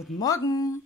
Guten Morgen.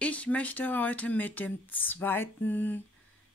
Ich möchte heute mit dem zweiten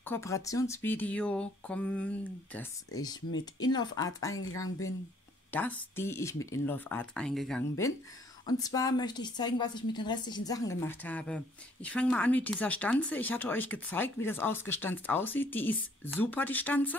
Kooperationsvideo kommen, dass ich mit Inlove Arts eingegangen bin. Das, die ich mit Inlove Arts eingegangen bin. Und zwar möchte ich zeigen, was ich mit den restlichen Sachen gemacht habe. Ich fange mal an mit dieser Stanze. Ich hatte euch gezeigt, wie das ausgestanzt aussieht. Die ist super, die Stanze.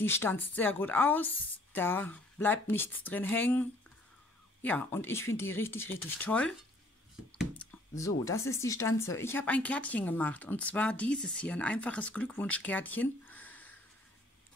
Die stanzt sehr gut aus. Da bleibt nichts drin hängen. Ja, und ich finde die richtig, richtig toll. So, das ist die Stanze. Ich habe ein Kärtchen gemacht und zwar dieses hier, ein einfaches Glückwunschkärtchen.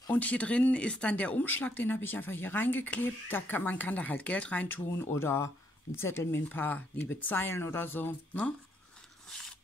Und hier drin ist dann der Umschlag, den habe ich einfach hier reingeklebt. Da kann, man kann da halt Geld reintun oder ein Zettel mit ein paar liebe Zeilen oder so. Ne?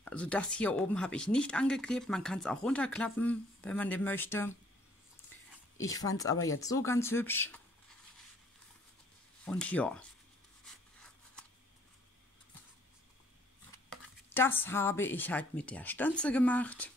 Also das hier oben habe ich nicht angeklebt. Man kann es auch runterklappen, wenn man den möchte. Ich fand es aber jetzt so ganz hübsch. Und ja, das habe ich halt mit der Stanze gemacht.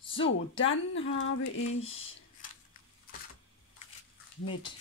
So, dann habe ich mit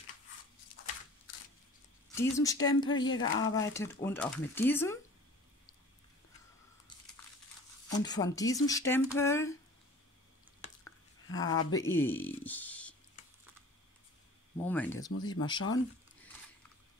diesem Stempel hier gearbeitet und auch mit diesem. Und von diesem Stempel habe ich, Moment, jetzt muss ich mal schauen,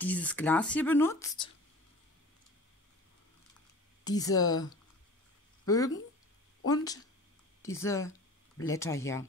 dieses Glas hier benutzt diese Bögen und diese Blätter hier.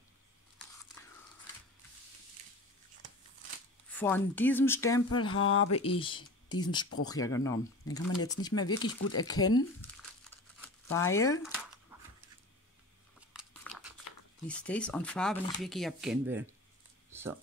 Von diesem Stempel habe ich diesen Spruch hier genommen. Den kann man jetzt nicht mehr wirklich gut erkennen, weil die Stays on Farbe nicht wirklich abgehen will. So,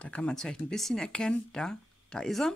da kann man es vielleicht ein bisschen erkennen. Da, da ist er.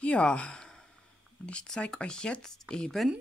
Ja, und ich zeige euch jetzt eben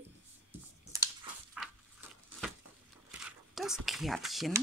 das Kärtchen,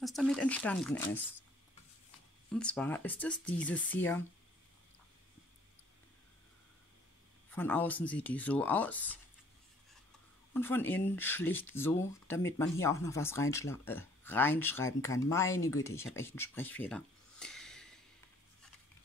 was damit entstanden ist. Und zwar ist es dieses hier. Von außen sieht die so aus und von innen schlicht so, damit man hier auch noch was äh, reinschreiben kann. Meine Güte, ich habe echt einen Sprechfehler.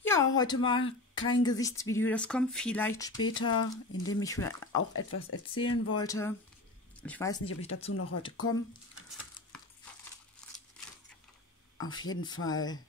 Ja, heute mal kein Gesichtsvideo. Das kommt vielleicht später, in dem ich auch etwas erzählen wollte. Ich weiß nicht, ob ich dazu noch heute komme. Auf jeden Fall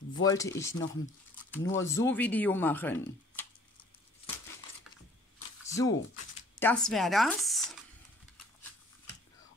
wollte ich noch nur so Video machen. So, das wäre das.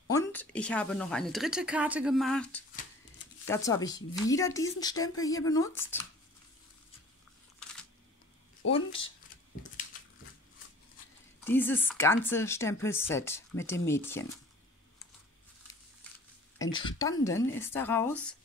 Und ich habe noch eine dritte Karte gemacht. Dazu habe ich wieder diesen Stempel hier benutzt und dieses ganze Stempelset mit dem Mädchen. Entstanden ist daraus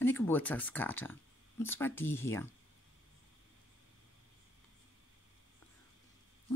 eine Geburtstagskarte. Und zwar die hier.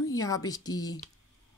Hier habe ich die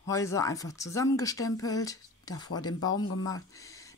Häuser einfach zusammengestempelt, davor den Baum gemacht.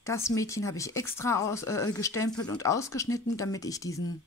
Das Mädchen habe ich extra aus, äh, gestempelt und ausgeschnitten, damit ich diesen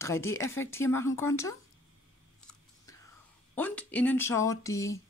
3D-Effekt hier machen konnte. Innen schaut die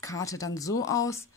Karte dann so aus,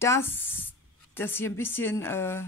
dass das hier ein bisschen äh,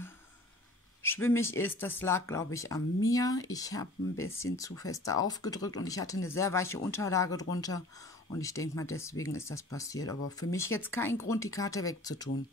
schwimmig ist. Das lag, glaube ich, an mir. Ich habe ein bisschen zu feste aufgedrückt und ich hatte eine sehr weiche Unterlage drunter. Und ich denke mal, deswegen ist das passiert. Aber für mich jetzt kein Grund, die Karte wegzutun.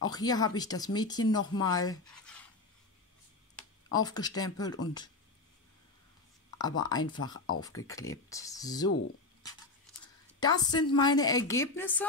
Auch hier habe ich das Mädchen nochmal aufgestempelt und aber einfach aufgeklebt. So, das sind meine Ergebnisse,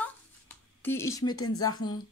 die ich mit den Sachen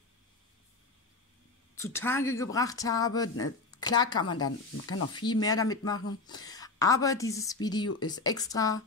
zutage gebracht habe. Ne, klar kann man dann, man kann noch viel mehr damit machen, aber dieses Video ist extra,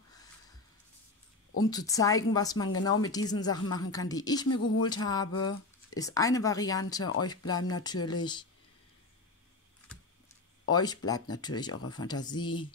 um zu zeigen, was man genau mit diesen Sachen machen kann, die ich mir geholt habe. Ist eine Variante. Euch bleiben natürlich, euch bleibt natürlich eure Fantasie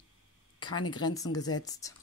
keine Grenzen gesetzt.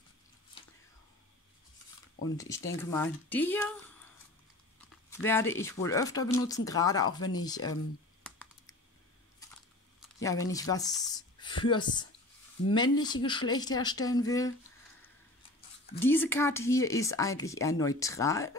Und ich denke mal, die hier werde ich wohl öfter benutzen, gerade auch wenn ich, ähm, ja, wenn ich was fürs männliche Geschlecht herstellen will. Diese Karte hier ist eigentlich eher neutral,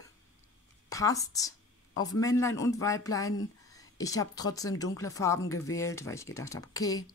passt auf Männlein und Weiblein. Ich habe trotzdem dunkle Farben gewählt, weil ich gedacht habe, okay,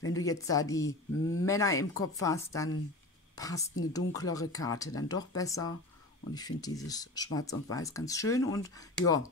wenn du jetzt da die Männer im Kopf hast, dann passt eine dunklere Karte dann doch besser. Und ich finde dieses Schwarz und Weiß ganz schön und ja,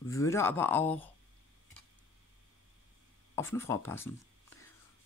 würde aber auch auf eine Frau passen.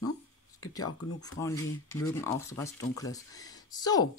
Ne? Es gibt ja auch genug Frauen, die mögen auch sowas Dunkles. So,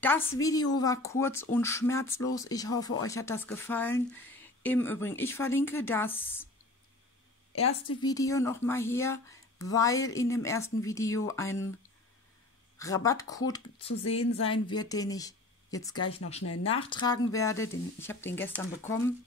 das Video war kurz und schmerzlos. Ich hoffe, euch hat das gefallen. Im Übrigen, ich verlinke das erste Video nochmal hier, weil in dem ersten Video ein Rabattcode zu sehen sein wird, den ich jetzt gleich noch schnell nachtragen werde. Den, ich habe den gestern bekommen.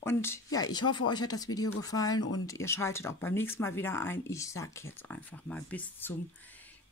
Und ja, ich hoffe, euch hat das Video gefallen und ihr schaltet auch beim nächsten Mal wieder ein. Ich sage jetzt einfach mal bis zum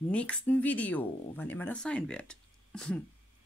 nächsten Video, wann immer das sein wird.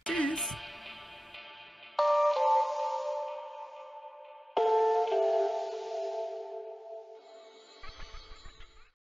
Tschüss.